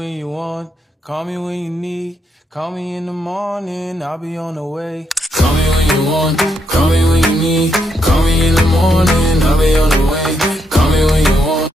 when you want, call me when you need. Call me in the morning, I'll be on the way. Call me when you want, call me when you need. Call me in the morning, I'll be on the way. Call me when you want.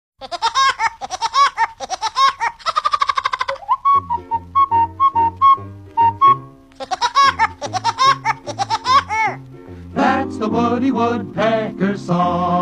That's the Woody Woodpecker song.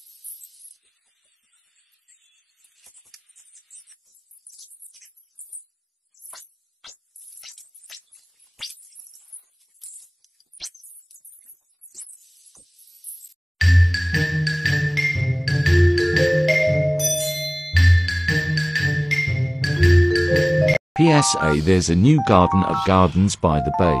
PSA There's a new garden at Gardens by the Bay.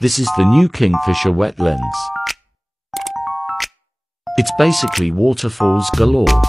This is the new Kingfisher wetlands. It's basically waterfalls galore.